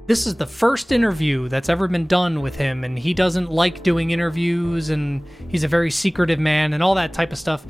this is the first interview that's ever been done with him, and he doesn't like doing interviews, and he's a very secretive man, and all that type of stuff.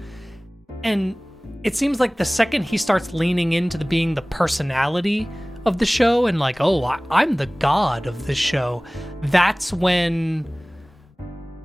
And it seems like the second he starts leaning into the being the personality of the show and like, oh, I, I'm the god of the show, that's when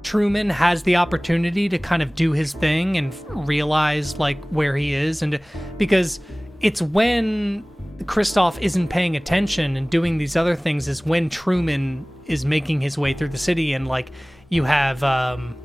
Truman has the opportunity to kind of do his thing and realize like where he is, and because it's when Christof isn't paying attention and doing these other things is when Truman is making his way through the city, and like you have, um,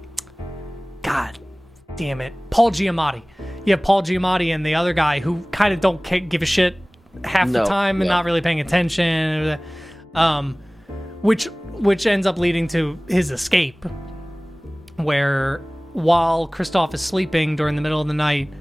God damn it, Paul Giamatti. You have Paul Giamatti and the other guy who kind of don't give a shit half the time and not really paying attention, um, which which ends up leading to his escape, where while Christof is sleeping during the middle of the night,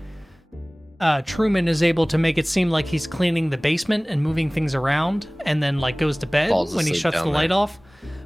uh, Truman is able to make it seem like he's cleaning the basement and moving things around, and then like goes to bed Falls when he shuts the light there. off.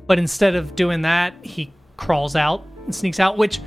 But instead of doing that, he crawls out and sneaks out, which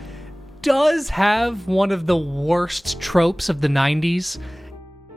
does have one of the worst tropes of the 90s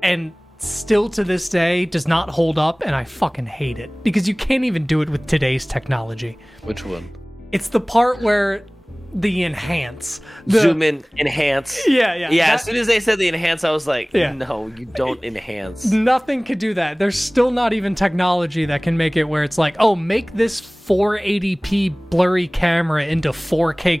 and still to this day does not hold up and I fucking hate it because you can't even do it with today's technology. Which one? It's the part where the enhance. The, Zoom in, enhance. Yeah, yeah. Yeah, That- as soon as they said the enhance, I was like, Yeah. no, you don't enhance. nothing could do that. There's still not even technology that can make it where it's like, oh, make this 480p blurry camera into 4K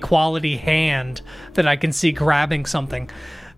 quality hand that I can see grabbing something.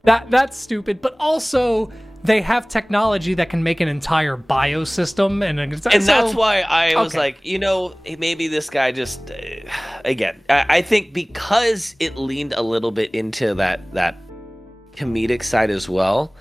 That that's stupid. But also, they have technology that can make an entire biosystem, and and that's why I was okay. like, you know, maybe this guy just, uh, again, I, I think because it leaned a little bit into that that comedic side as well,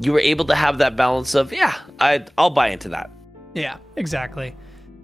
you were able to have that balance of, yeah, I I'll buy into that. Yeah, exactly.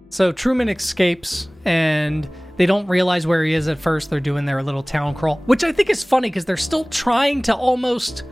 So Truman escapes and they don't realize where he is at first. They're doing their little town crawl, which I think is funny because they're still trying to almost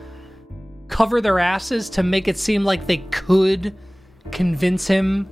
cover their asses to make it seem like they could convince him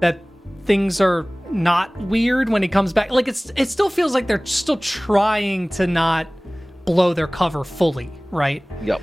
that things are not weird when he comes back. Like it's it still feels like they're still trying to not blow their cover fully, right? Yep.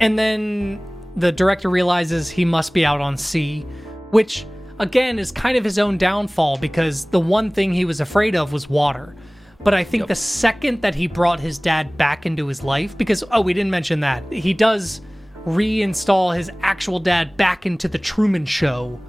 And then the director realizes he must be out on sea, which again is kind of his own downfall because the one thing he was afraid of was water. But I think Yep. the second that he brought his dad back into his life, because, oh, we didn't mention that, he does reinstall his actual dad back into the Truman Show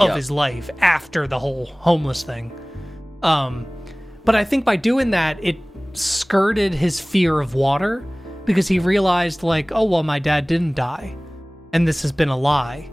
of Yep. his life after the whole homeless thing. Um, but I think by doing that, it skirted his fear of water because he realized, like, oh, well, my dad didn't die. And this has been a lie.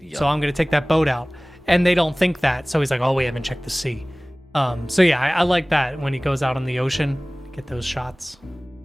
Yep. So I'm going to take that boat out. And they don't think that. So he's like, oh, we haven't checked the sea. Um, so yeah, I, I like that when he goes out on the ocean, get those shots.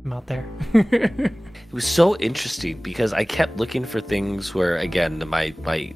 I'm out there. it was so interesting because I kept looking for things where, again, my my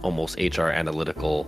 almost HR analytical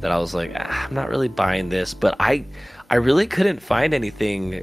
that I was like, ah, I'm not really buying this, but I I really couldn't find anything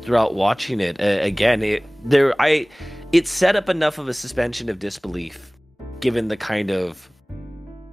throughout watching it. Uh, again, it there I it set up enough of a suspension of disbelief given the kind of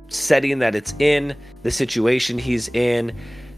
setting that it's in, the situation he's in,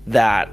that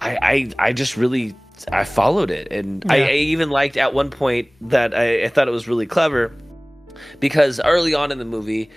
I I, I just really I followed it, and I, I even liked at one point that I, I thought it was really clever because early on in the movie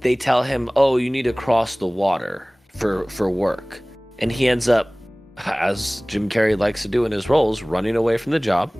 they tell him, "Oh, you need to cross the water for for work," and he ends up, as Jim Carrey likes to do in his roles, running away from the job.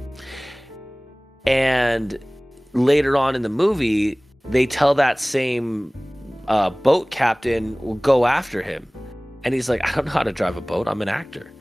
And later on in the movie, they tell that same uh, boat captain will go after him, and he's like, "I don't know how to drive a boat. I'm an actor."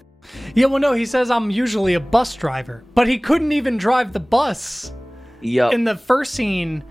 Yeah, well, no, he says I'm usually a bus driver, but he couldn't even drive the bus Yep. in the first scene.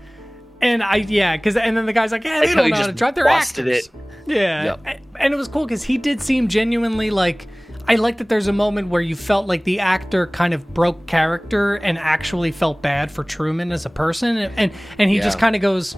And I, yeah, because, and then the guy's like, yeah, they don't know how to drive. They're actors. it. Yeah. Yep. And it was cool because he did seem genuinely like, I like that there's a moment where you felt like the actor kind of broke character and actually felt bad for Truman as a person. And, and he just kind of goes,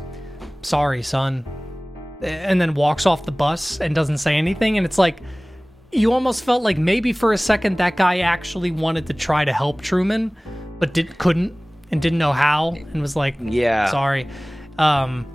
sorry, son. And then walks off the bus and doesn't say anything. And it's like, you almost felt like maybe for a second that guy actually wanted to try to help Truman, but did couldn't and didn't know how and was like, Yeah. sorry. Um,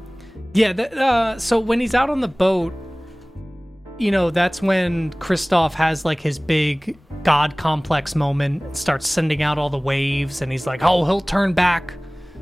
yeah. Th- uh, so when he's out on the boat, you know, that's when Christof has like his big god complex moment, starts sending out all the waves, and he's like, "Oh, he'll turn back.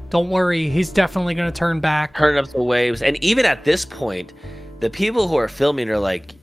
Don't worry, he's definitely gonna turn back." turn up the waves. And even at this point, the people who are filming are like,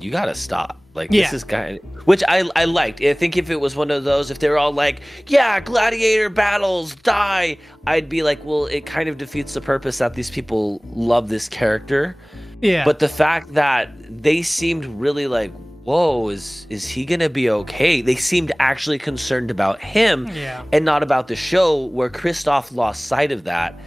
"You gotta stop." Like Yeah. this is kind, which I I liked. I think if it was one of those, if they're all like, "Yeah, gladiator battles, die," I'd be like, "Well, it kind of defeats the purpose that these people love this character." Yeah, But the fact that they seemed really like, "Whoa, is is he gonna be okay?" They seemed actually concerned about him Yeah. and not about the show where Christof lost sight of that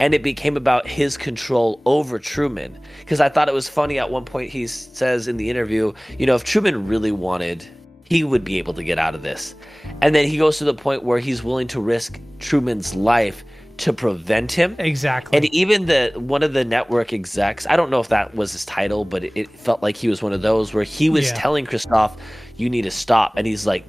and it became about his control over Truman. Because I thought it was funny at one point he says in the interview, you know, if Truman really wanted, he would be able to get out of this. And then he goes to the point where he's willing to risk Truman's life to prevent him. exactly. And even the one of the network execs, I don't know if that was his title, but it, it felt like he was one of those where he was Yeah. telling Christof, "You need to stop," and he's like,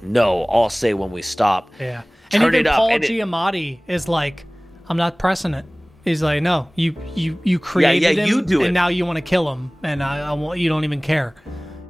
"No, I'll say when we stop." Yeah. And Turn even it up, Paul and it- Giamatti is like, I'm not pressing it. He's like, no, you you you created yeah, him, you do it. and now you want to kill him, and I, I want you don't even care.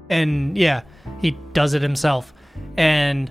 And yeah, he does it himself, and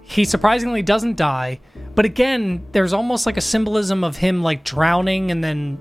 he surprisingly doesn't die. But again, there's almost like a symbolism of him like drowning and then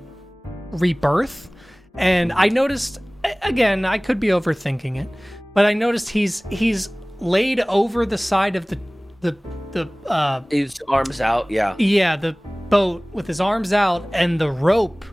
rebirth. And I noticed again, I could be overthinking it, but I noticed he's he's laid over the side of the the the uh His arms out, yeah. yeah the boat with his arms out and the rope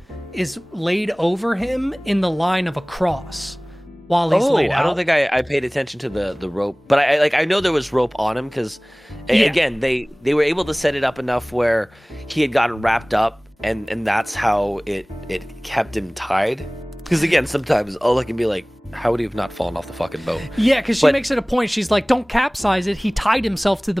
is laid over him in the line of a cross while he's Oh, laid out. I don't think I, I paid attention to the, the rope, but I I- like I know there was rope on him because Yeah. again they they were able to set it up enough where he had gotten wrapped up and and that's how it it kept him tied. Because again, sometimes I'll look and be like, how would he have not fallen off the fucking boat? Yeah, because she But- makes it a point. She's like, "Don't capsize it." He tied himself to the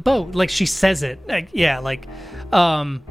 boat. Like she says it. Like yeah, like, um,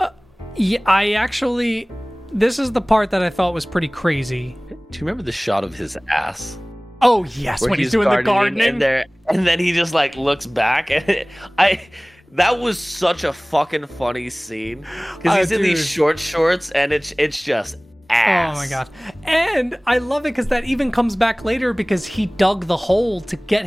uh, yeah. I actually, this is the part that I thought was pretty crazy. Do you remember the shot of his ass? Oh yes, when he's, doing the gardening. and there, and then he just like looks back, and I. That was such a fucking funny scene because Oh, he's in dude. these short shorts, and it's it's just ass. Oh my god. And I love it because that even comes back later because he dug the hole to get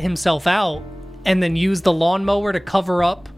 himself out and then used the lawnmower to cover up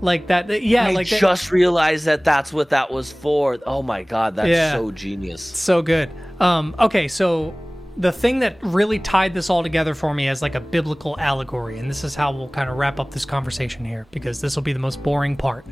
like that. Yeah, I like that- just realized that that's what that was for. Oh my god, that's Yeah. so genius. so good. Um, okay, so the thing that really tied this all together for me as like a biblical allegory, and this is how we'll kind of wrap up this conversation here because this will be the most boring part,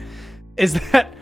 is that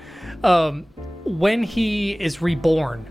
um, when he is reborn,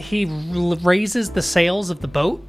he raises the sails of the boat,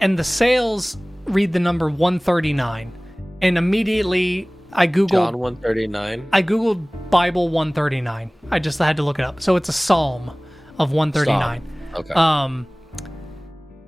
and the sails read the number 139. And immediately I Googled John one thirty nine. I googled Bible 139. I just had to look it up. So it's a psalm of 139. Okay. Um,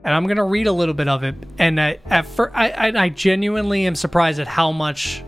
and I'm gonna read a little bit of it. And I, at first, I, I genuinely am surprised at how much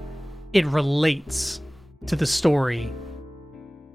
it relates to the story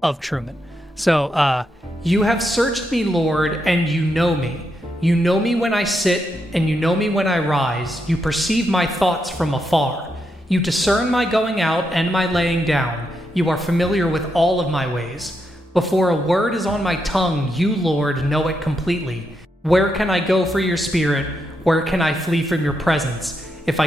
of Truman. So, uh, you have searched me, Lord, and you know me. You know me when I sit, and you know me when I rise. You perceive my thoughts from afar. You discern my going out and my laying down. You are familiar with all of my ways. Before a word is on my tongue, you, Lord, know it completely. Where can I go for your spirit? Where can I flee from your presence? If I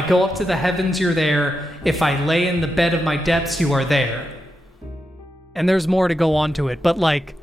go up to the heavens, you're there. If I lay in the bed of my depths, you are there. And there's more to go on to it, but like,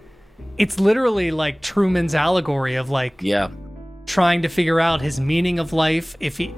it's literally like Truman's allegory of like yeah. trying to figure out his meaning of life if he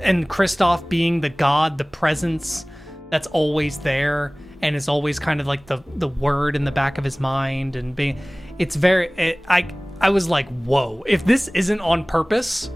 and Christof being the god the presence that's always there and is always kind of like the the word in the back of his mind and being it's very it, I I was like whoa if this isn't on purpose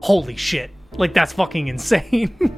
holy shit like that's fucking insane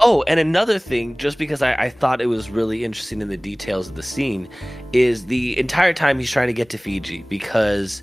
Oh, and another thing, just because I, I thought it was really interesting in the details of the scene, is the entire time he's trying to get to Fiji because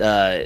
uh,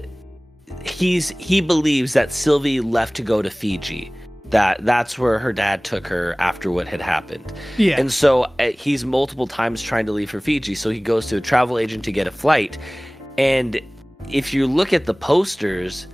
he's he believes that Sylvie left to go to Fiji. That that's where her dad took her after what had happened. Yeah. And so uh, he's multiple times trying to leave for Fiji. So he goes to a travel agent to get a flight. And if you look at the posters,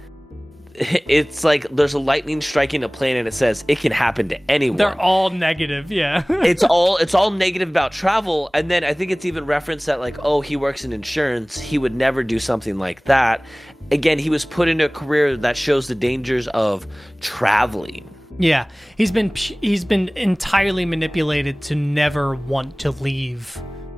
it's like there's a lightning striking a plane and it says it can happen to anyone. They're all negative yeah. It's all it's all negative about travel. And then i think it's even referenced that like oh he works in insurance. He would never do something like that. Again he was put into a career that shows the dangers of traveling. Yeah, he's been he's been entirely manipulated to never want to leave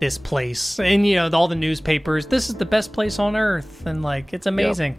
this place. And you know, all the newspapers, this is the best place on earth. And like it's amazing.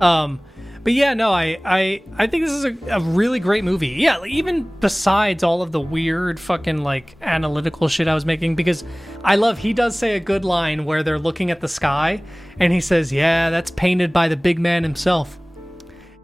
Um but yeah, no, I I I think this is a, a really great movie. Yeah, like, even besides all of the weird fucking like analytical shit I was making because I love he does say a good line where they're looking at the sky and he says, "Yeah, that's painted by the big man himself."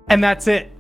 And that's it.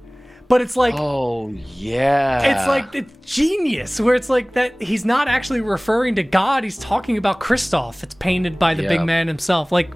But it's like oh yeah it's like it's genius where it's like that he's not actually referring to God, he's talking about Christof. It's painted by the Yeah. big man himself. Like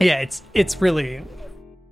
yeah, it's it's really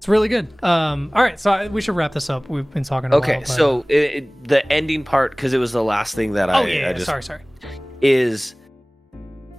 it's really good. Um all right, so I, we should wrap this up. We've been talking a okay while, so it, it, the ending part because it was the last thing that Oh i, yeah, yeah, I just sorry, sorry. is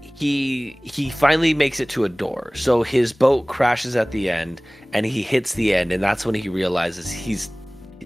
he he finally makes it to a door. So his boat crashes at the end and he hits the end and that's when he realizes he's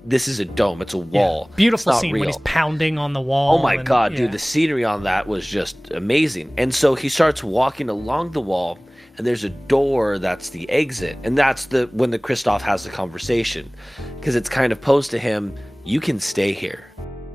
this is a dome, it's a wall. Yeah. Beautiful scene real. when he's pounding on the wall. Oh my and- god, yeah. dude, the scenery on that was just amazing. And so he starts walking along the wall and there's a door that's the exit. And that's the when the Christof has the conversation because it's kind of posed to him, you can stay here.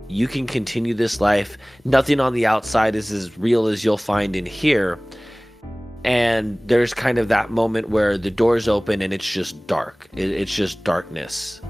You can continue this life. Nothing on the outside is as real as you'll find in here. And there's kind of that moment where the doors open and it's just dark. It, it's just darkness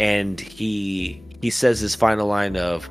and he he says his final line of,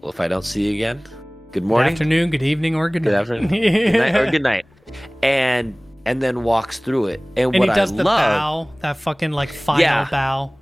"Well, if I don't see you again, good morning, good afternoon, good evening, or good, good night. afternoon, good night, or good night," and and then walks through it. And, and what he does I the love, bow, that fucking like final Yeah. bow.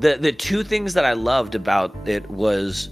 the the two things that I loved about it was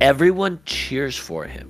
everyone cheers for him.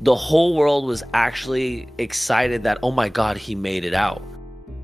The whole world was actually excited that oh my god he made it out.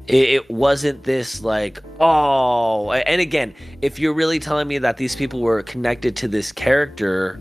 It, it wasn't this like oh and again if you're really telling me that these people were connected to this character,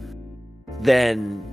then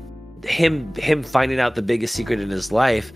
him him finding out the biggest secret in his life.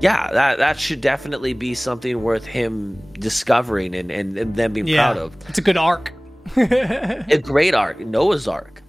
Yeah, that that should definitely be something worth him discovering and, and, and them being Yeah, proud of it's a good arc. a great arc, Noah's Ark.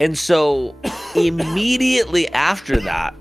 And so immediately after that,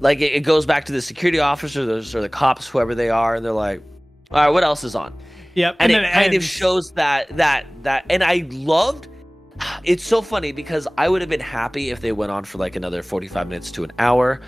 like it, it goes back to the security officers or the cops, whoever they are, and they're like, "All right, what else is on?" Yep, And, then it kind of shows that that that, and I loved. It's so funny because I would have been happy if they went on for like another forty-five minutes to an hour,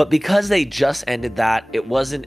but because they just ended that, it wasn't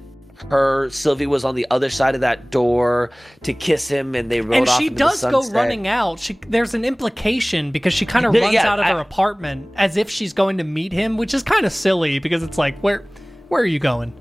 her. Sylvie was on the other side of that door to kiss him, and they rode and off she into the does go running out. She there's an implication because she kind of runs yeah, out of I- her apartment as if she's going to meet him, which is kind of silly because it's like where where are you going?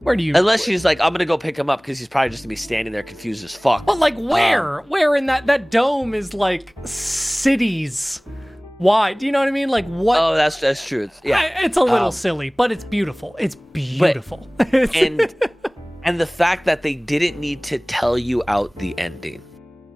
Where do you? Unless she's like, I'm gonna go pick him up because he's probably just gonna be standing there confused as fuck. but like where? Um, where in that that dome is like cities wide? Do you know what I mean? Like what? oh, that's that's true. It's, yeah, I- it's a little Um, silly, but it's beautiful. It's beautiful. It's- and and the fact that they didn't need to tell you out the ending.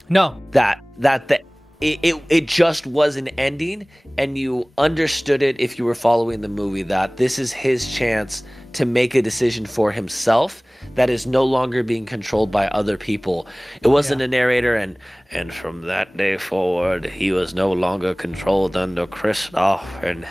no, that that the it, it, it just was an ending and you understood it if you were following the movie that this is his chance to make a decision for himself that is no longer being controlled by other people it wasn't Yeah. a narrator and and from that day forward he was no longer controlled under christof and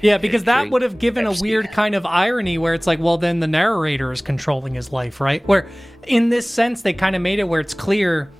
Yeah, because that would have given a weird kind of irony where it's like, well, then the narrator is controlling his life, right? Where in this sense, they kind of made it where it's clear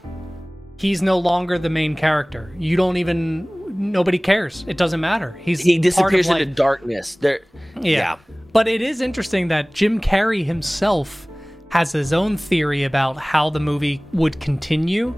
he's no longer the main character. You don't even, nobody cares. It doesn't matter. He's he disappears life. into darkness there yeah. But it is interesting that Jim Carrey himself has his own theory about how the movie would continue.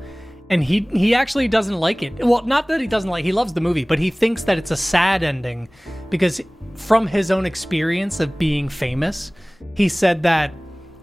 And he he actually doesn't like it. Well, not that he doesn't like he loves the movie, but he thinks that it's a sad ending because from his own experience of being famous, he said that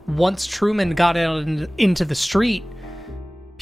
once Truman got out in, into the street,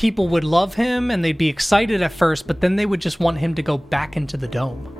people would love him and they'd be excited at first, but then they would just want him to go back into the dome.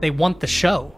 They want the show.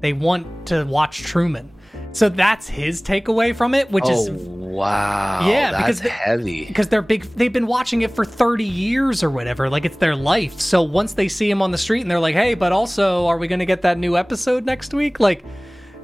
They want to watch Truman. So that's his takeaway from it, which oh is wow Yeah, that's because the- heavy because they're big they've been watching it for 30 years or whatever like it's their life so once they see him on the street and they're like hey but also are we going to get that new episode next week like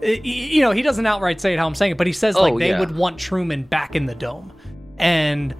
you know he doesn't outright say it how i'm saying it but he says oh, like Oh, they yeah. would want truman back in the dome and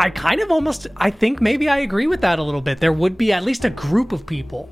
i kind of almost i think maybe i agree with that a little bit there would be at least a group of people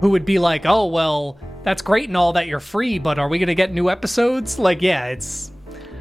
who would be like oh well that's great and all that you're free but are we going to get new episodes like yeah it's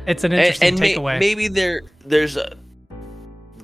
it's an and, interesting and may- takeaway maybe there there's a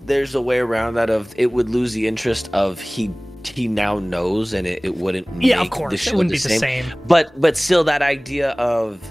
there's a way around that of it would lose the interest of he he now knows and it, it wouldn't Yeah, of course. the It wouldn't the be the same. same. but but still that idea of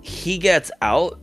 he gets out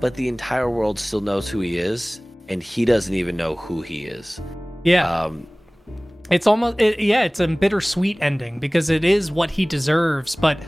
but the entire world still knows who he is and he doesn't even know who he is yeah um It's almost it, yeah, it's a bittersweet ending because it is what he deserves. But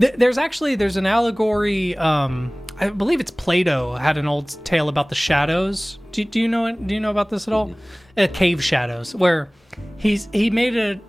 th- there's actually there's an allegory. Um, I believe it's Plato had an old tale about the shadows. Do, do you know it? Do you know about this at all? Uh, cave shadows, where he's he made a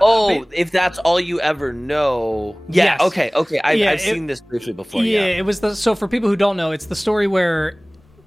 oh if that's all you ever know yeah Yes. okay okay I, Yeah, i've it- seen this briefly before yeah, yeah, it was the so for people who don't know, it's the story where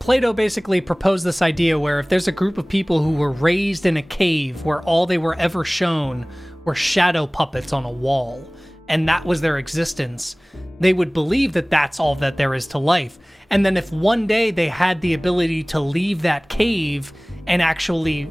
Plato basically proposed this idea where if there's a group of people who were raised in a cave where all they were ever shown were shadow puppets on a wall and that was their existence, they would believe that that's all that there is to life. And then if one day they had the ability to leave that cave and actually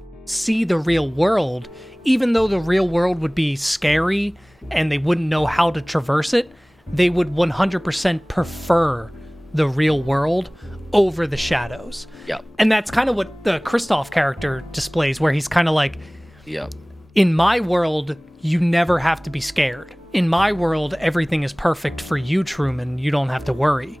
see the real world, even though the real world would be scary and they wouldn't know how to traverse it, they would 100% prefer the real world over the shadows. Yep. And that's kind of what the Christof character displays, where he's kind of like, Yep. in my world, you never have to be scared. In my world, everything is perfect for you, Truman. You don't have to worry.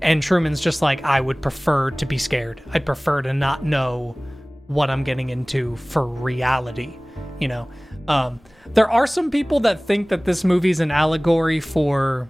And Truman's just like, I would prefer to be scared. I'd prefer to not know what I'm getting into for reality. You know, um, there are some people that think that this movie is an allegory for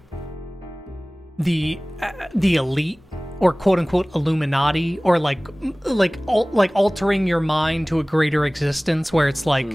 the uh, the elite or quote unquote Illuminati or like like al- like altering your mind to a greater existence where it's like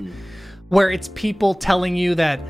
where it's people telling you that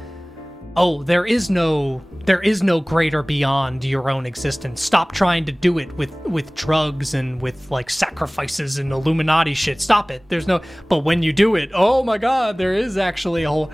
oh there is no there is no greater beyond your own existence. Stop trying to do it with with drugs and with like sacrifices and illuminati shit. Stop it. There's no but when you do it oh my god there is actually a whole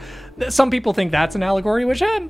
some people think that's an allegory which eh,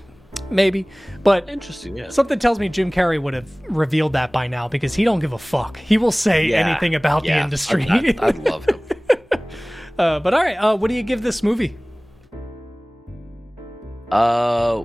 maybe but Interesting, yeah. something tells me jim carrey would have revealed that by now because he don't give a fuck he will say Yeah, anything about yeah, the industry I'd, I'd love him. uh, but all right uh, what do you give this movie Uh,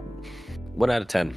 one out of ten.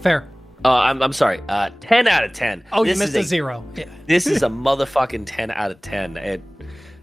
fair Uh, I'm I'm sorry. Uh, ten out of ten. oh This you missed is a zero yeah This is a motherfucking ten out of ten. It,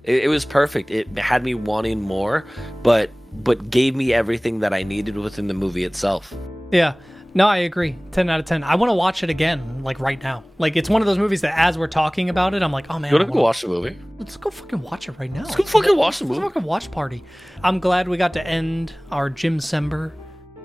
it it was perfect. It had me wanting more, but but gave me everything that I needed within the movie itself. Yeah. No, I agree. 10 out of 10. I want to watch it again, like right now. Like, it's one of those movies that as we're talking about it, I'm like, oh man, You I want to go watch the movie? let's go fucking watch it right now. Let's go fucking watch the movie. Let's movie. fucking watch party. I'm glad we got to end our Jim Sember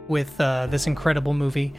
with uh, this incredible movie.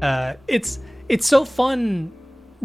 Uh, it's it's so fun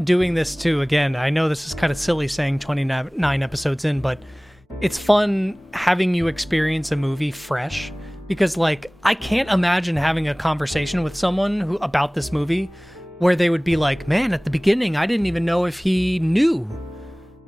doing this too. Again, I know this is kind of silly saying 29 episodes in, but it's fun having you experience a movie fresh because like I can't imagine having a conversation with someone who about this movie where they would be like, "Man, at the beginning I didn't even know if he knew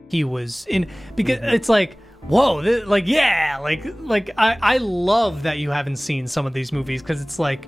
he was in because mm-hmm. it's like whoa th- like yeah like like I, I love that you haven't seen some of these movies because it's like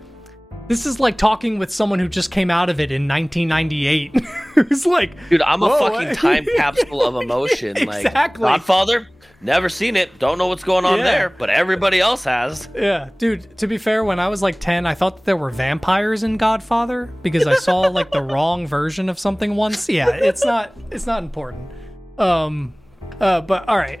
this is like talking with someone who just came out of it in 1998 who's like Dude, I'm a fucking what? time capsule of emotion. Like Exactly. Godfather, never seen it, don't know what's going on Yeah. there, but everybody else has. yeah. Dude to be fair when i was like 10 i thought that there were vampires in godfather because i saw like the wrong version of something once. Yeah it's not it's not important. Um uh but all right.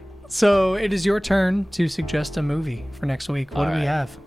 So it is your turn to suggest a movie for next week. What All do we have?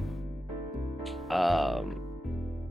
Um,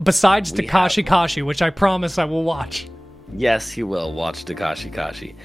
besides Takashi Kashi, which I promise I will watch. yes, he will. Watch Takashi Kashi.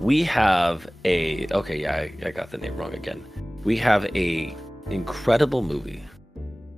We have a okay, yeah, I, I got the name wrong again. We have a incredible movie.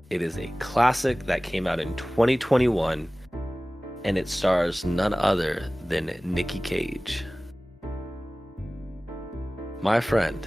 It is a classic that came out in 2021, and it stars none other than Nikki Cage. My friend,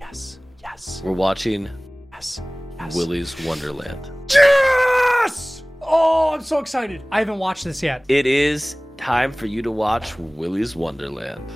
Yes, yes, we're watching yes, yes. Willy's Wonderland. Yes! Oh, I'm so excited. I haven't watched this yet. It is time for you to watch Willy's Wonderland.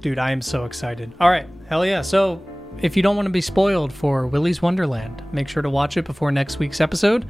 Dude, I am so excited. All right, hell yeah. So, if you don't want to be spoiled for Willy's Wonderland, make sure to watch it before next week's episode.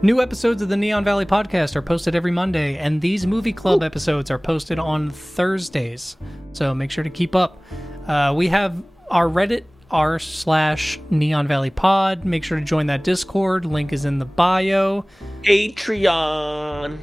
New episodes of the Neon Valley podcast are posted every Monday, and these movie club episodes are posted on Thursdays. So make sure to keep up. Uh, we have our Reddit r slash Neon Valley Pod. Make sure to join that Discord. Link is in the bio. Patreon.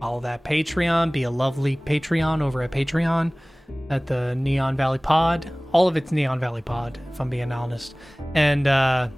Follow that Patreon. Be a lovely Patreon over at Patreon at the Neon Valley Pod. All of it's Neon Valley Pod, if I'm being honest. And uh,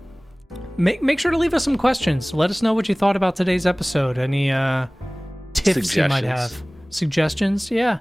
make make sure to leave us some questions. Let us know what you thought about today's episode. Any uh, tips you might have, Suggestions. Yeah,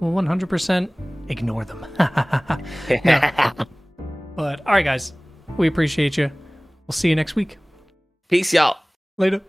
well, 100% ignore them. But all right, guys, we appreciate you. We'll see you next week. Peace, y'all. Later.